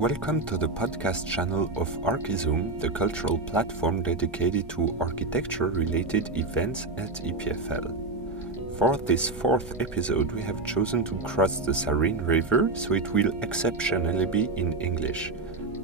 Welcome to the podcast channel of Archizoom, the cultural platform dedicated to architecture related events at EPFL. For this fourth episode, we have chosen to cross the Sarine River, so it will exceptionally be in English.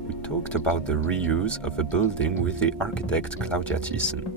We talked about the reuse of a building with the architect Claudia Thiesen.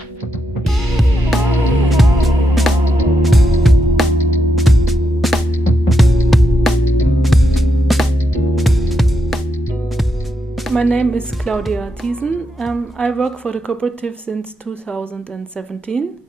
My name is Claudia Thiesen. Um, I work for the cooperative since 2017,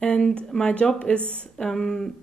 and my job is um,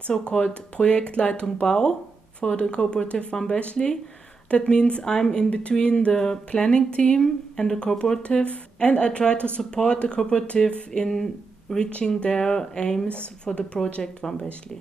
so-called Projektleitung Bau for the cooperative Warmbächli. That means I'm in between the planning team and the cooperative, and I try to support the cooperative in reaching their aims for the project Warmbächli.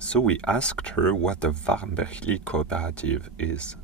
So we asked her what the Warmbächli cooperative is.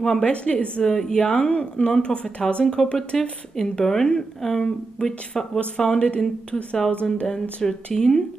Van is a young non-profit housing cooperative in Bern, um, which was founded in 2013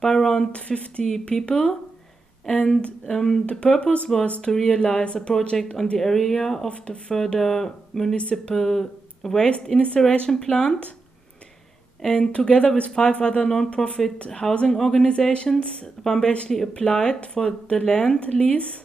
by around 50 people. And um, the purpose was to realize a project on the area of the further municipal waste incineration plant. And together with five other non-profit housing organizations, Van applied for the land lease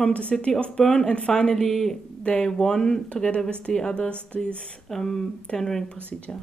from the city of Bern, and finally they won together with the others this um, tendering procedure.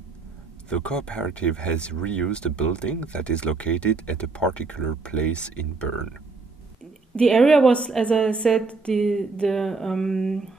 The cooperative has reused a building that is located at a particular place in Bern. The area was, as I said, the the um,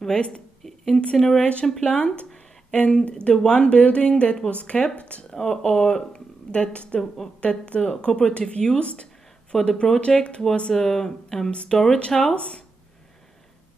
waste incineration plant, and the one building that was kept or, or that the that the cooperative used for the project was a um, storage house.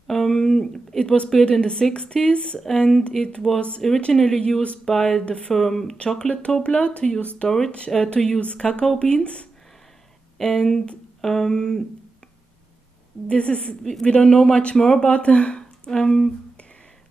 Um, it was built in the 60s and it was originally used by the firm Chocolate Tobler to use storage uh, to use cacao beans, and um, this is we don't know much more about the um,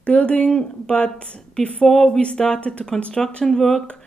building, but before we started the construction work,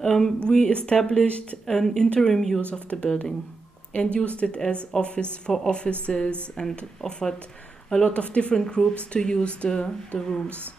um, we established an interim use of the building and used it as office for offices and offered a lot of different groups to use the, the rooms.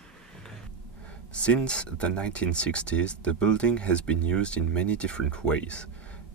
Since the 1960s, the building has been used in many different ways,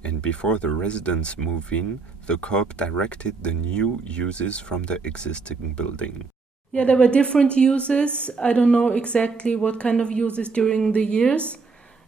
and before the residents move in, the COOP directed the new uses from the existing building. Yeah, there were different uses. I don't know exactly what kind of uses during the years.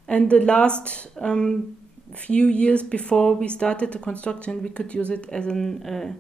And the last um, few years before we started the construction, we could use it as an uh,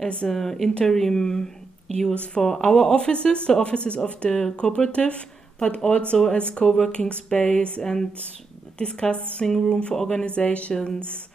as an interim use for our offices, the offices of the cooperative, but also as co-working space and discussing room for organizations,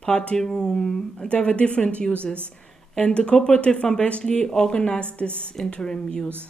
party room. There were different uses, and the cooperative Warmbächli organized this interim use.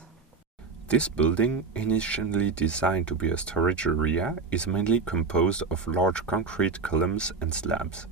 This building, initially designed to be a storage area, is mainly composed of large concrete columns and slabs.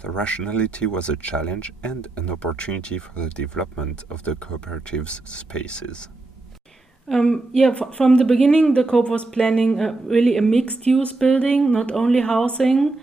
The rationality was a challenge and an opportunity for the development of the cooperative's spaces. Um, yeah, from the beginning, the COOP was planning a, really a mixed use building, not only housing,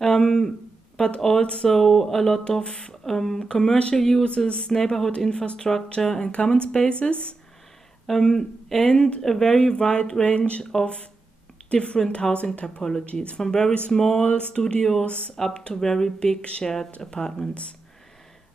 um, but also a lot of um, commercial uses, neighborhood infrastructure, and common spaces um, and a very wide range of different housing typologies, from very small studios up to very big shared apartments.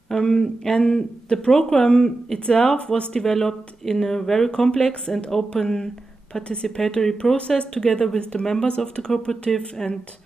Um, and the program itself was developed in a very complex and open participatory process together with the members of the cooperative and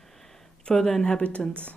further inhabitants.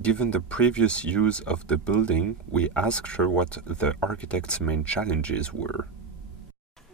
Given the previous use of the building, we asked her what the architect's main challenges were.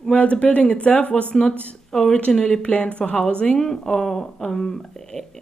Well, the building itself was not originally planned for housing, or um,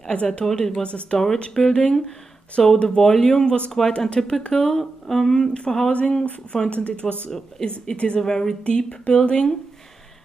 as I told, it was a storage building. So the volume was quite untypical um, for housing. For instance, it was is it is a very deep building.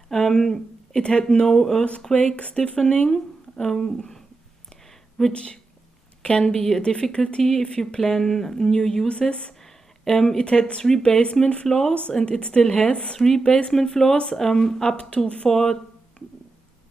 Um, it had no earthquake stiffening, um, which can be a difficulty if you plan new uses. Um, it had three basement floors, and it still has three basement floors, um, up to four,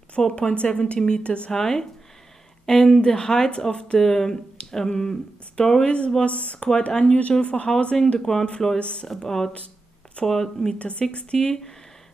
4.70 meters high. And the height of the um, stories was quite unusual for housing. The ground floor is about four meter sixty.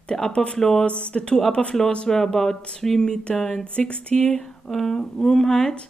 The upper floors, the two upper floors were about three meter and sixty uh, room height,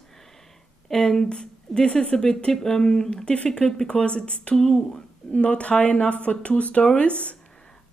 and this is a bit um, difficult because it's too not high enough for two stories,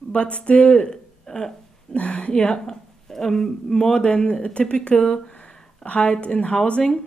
but still, uh, yeah, um, more than a typical height in housing.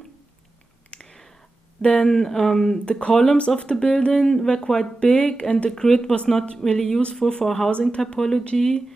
Then um, the columns of the building were quite big, and the grid was not really useful for housing typology.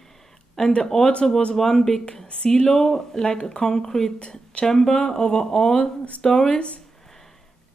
And there also was one big silo, like a concrete chamber over all stories,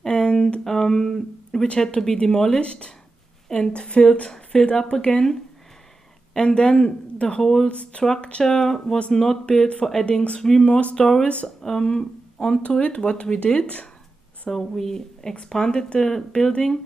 and um, which had to be demolished and filled filled up again. And then the whole structure was not built for adding three more stories um, onto it. What we did, so we expanded the building,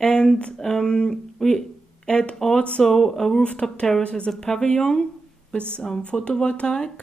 and um, we add also a rooftop terrace with a pavilion with um, photovoltaic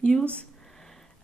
use.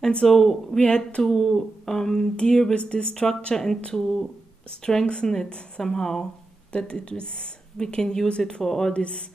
And so we had to um, deal with this structure and to strengthen it somehow, that it was we can use it for all these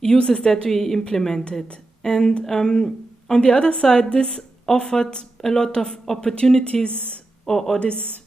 uses that we implemented. And um, on the other side, this offered a lot of opportunities, or, or this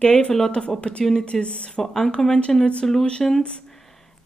gave a lot of opportunities for unconventional solutions,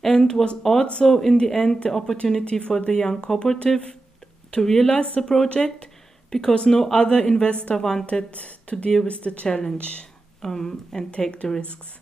and was also in the end the opportunity for the young cooperative to realize the project because no other investor wanted to deal with the challenge um, and take the risks.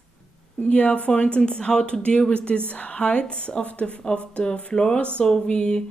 Yeah, for instance, how to deal with these heights of the of the floors. So we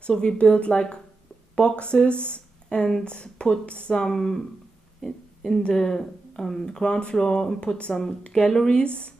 so we built like boxes and put some in the um, ground floor and put some galleries,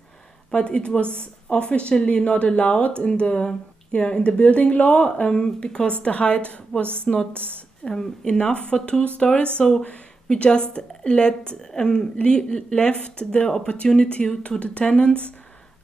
but it was officially not allowed in the yeah in the building law um, because the height was not um, enough for two stories. So we just let um, le- left the opportunity to the tenants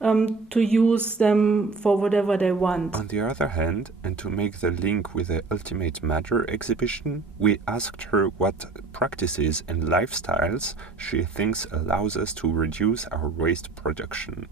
um, to use them for whatever they want. On the other hand, and to make the link with the Ultimate Matter exhibition, we asked her what practices and lifestyles she thinks allows us to reduce our waste production.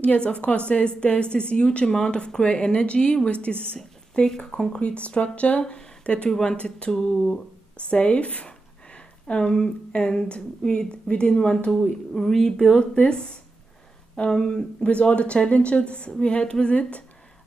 Yes, of course. There is there is this huge amount of gray energy with this thick concrete structure that we wanted to save um, and we we didn't want to rebuild this um, with all the challenges we had with it,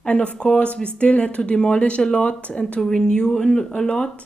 and of course we still had to demolish a lot and to renew a lot.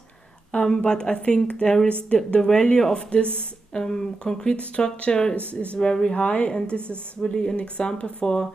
Um, but I think there is the, the value of this um, concrete structure is, is very high, and this is really an example for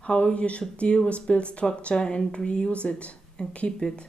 how you should deal with built structure and reuse it and keep it.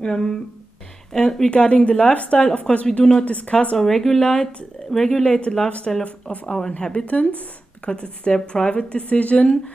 Um, and regarding the lifestyle, of course, we do not discuss or regulate regulate the lifestyle of, of our inhabitants because it's their private decision.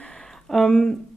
Um,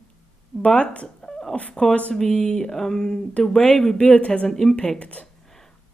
but of course, we um, the way we build has an impact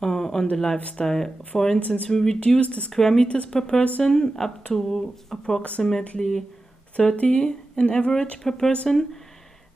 uh, on the lifestyle. For instance, we reduce the square meters per person up to approximately 30 in average per person.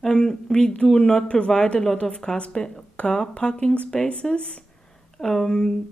Um, we do not provide a lot of car, car parking spaces. Um,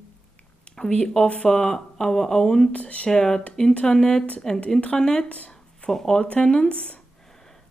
we offer our own shared internet and intranet for all tenants.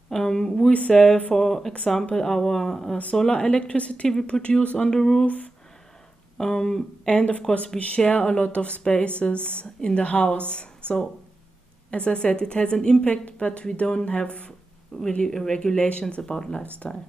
Um, we sell, for example, our uh, solar electricity we produce on the roof. Um, and of course, we share a lot of spaces in the house. So, as I said, it has an impact, but we don't have really regulations about lifestyle.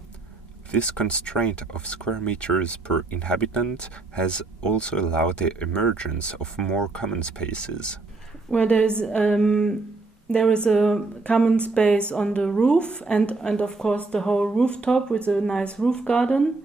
This constraint of square meters per inhabitant has also allowed the emergence of more common spaces. Well, there is um, there is a common space on the roof, and and of course the whole rooftop with a nice roof garden.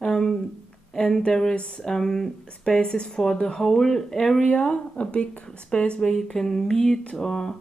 Um, and there is um, spaces for the whole area, a big space where you can meet or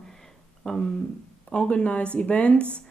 um, organize events.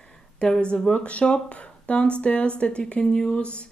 There is a workshop downstairs that you can use.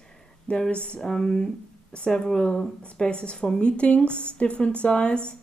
There is um, several spaces for meetings, different size.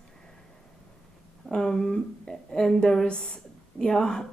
Um, and there is, yeah,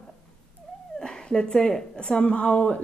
let's say somehow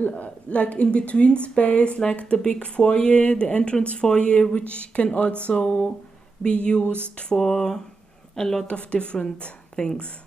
like in between space, like the big foyer, the entrance foyer, which can also be used for a lot of different things.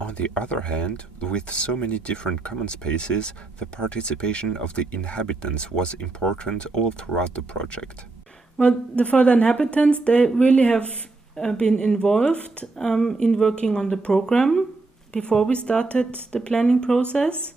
On the other hand, with so many different common spaces, the participation of the inhabitants was important all throughout the project. Well, the further inhabitants, they really have uh, been involved um, in working on the program before we started the planning process.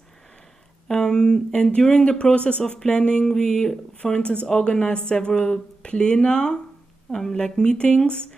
Um, and during the process of planning, we, for instance, organized several plena, um, like meetings,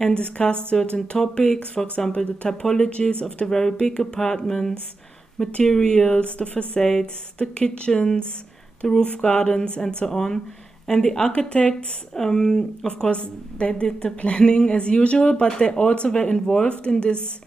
and discussed certain topics, for example, the typologies of the very big apartments, materials, the facades, the kitchens, the roof gardens, and so on. And the architects, um, of course, they did the planning as usual, but they also were involved in these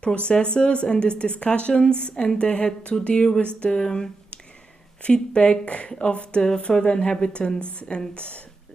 processes and these discussions, and they had to deal with the feedback of the further inhabitants and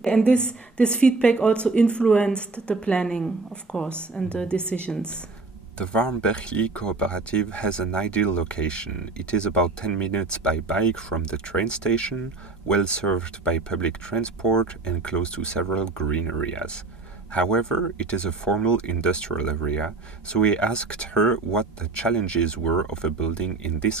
and this this feedback also influenced the planning of course and the decisions the Warmbächli cooperative has an ideal location. It is about 10 minutes by bike from the train station, well served by public transport and close to several green areas. However, it is a formal industrial area, so we asked her what the challenges were of a building in this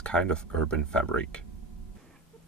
kind of urban fabric.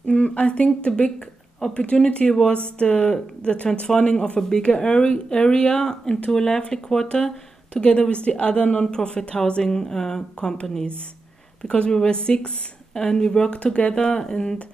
Mm, I think the big opportunity was the, the transforming of a bigger area into a lively quarter together with the other non-profit housing uh, companies because we were six and we worked together and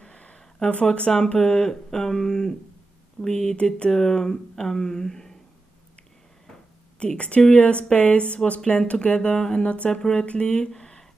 uh, for example um, we did the um, the exterior space was planned together and not separately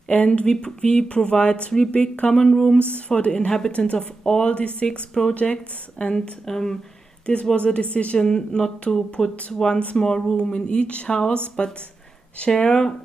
and we, we provide three big common rooms for the inhabitants of all the six projects and um, this was a decision not to put one small room in each house, but share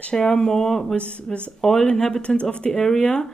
share more with with all inhabitants of the area.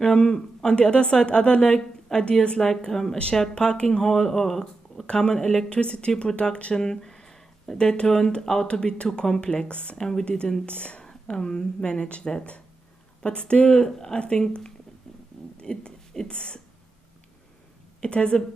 Um, on the other side, other like ideas like um, a shared parking hall or common electricity production, they turned out to be too complex, and we didn't um, manage that. But still, I think it it's it has a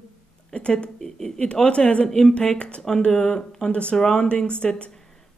it, had, it also has an impact on the on the surroundings that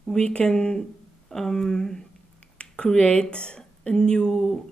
we can um, create a new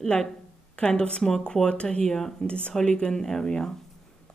like kind of small quarter here in this Holligen area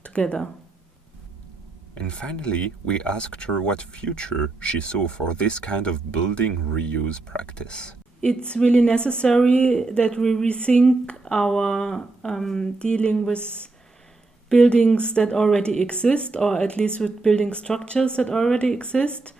together. And finally, we asked her what future she saw for this kind of building reuse practice. It's really necessary that we rethink our um, dealing with buildings that already exist, or at least with building structures that already exist.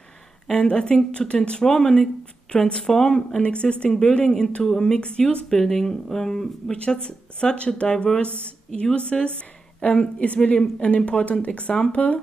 And I think to transform an, transform an existing building into a mixed use building, um, which has such a diverse uses, um, is really an important example.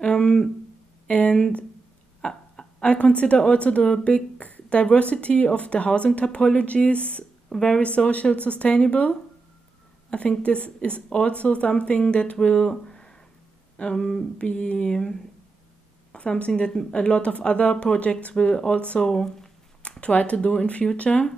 Um, and I, I consider also the big diversity of the housing typologies very social sustainable I think this is also something that will um, be something that a lot of other projects will also try to do in future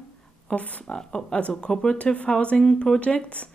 of uh, also cooperative housing projects.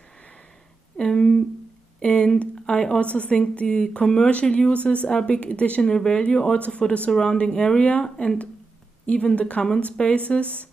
Um, and I also think the commercial uses are big additional value also for the surrounding area and even the common spaces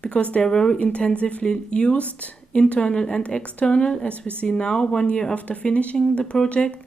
because they're very intensively used internal and external, as we see now, one year after finishing the project.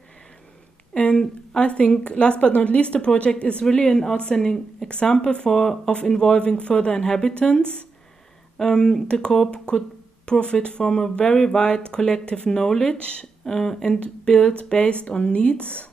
And I think, last but not least, the project is really an outstanding example for of involving further inhabitants. Um, the co-op could profit from a very wide collective knowledge uh, and build based on needs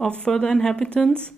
of further inhabitants.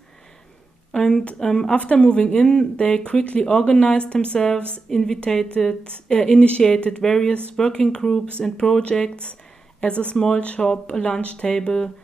And um, after moving in, they quickly organized themselves, invited, uh, initiated various working groups and projects as a small shop, a lunch table.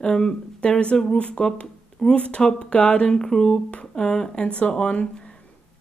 Um, there is a rooftop, rooftop garden group, uh, and so on.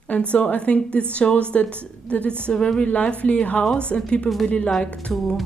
And so I think this shows that, that it's a very lively house and people really like to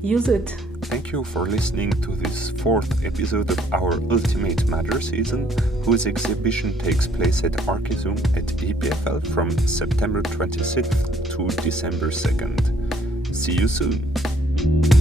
use it. Thank you for listening to this fourth episode of our Ultimate Matter season, whose exhibition takes place at Archizoom at EPFL from September 26th to December 2nd. See you soon!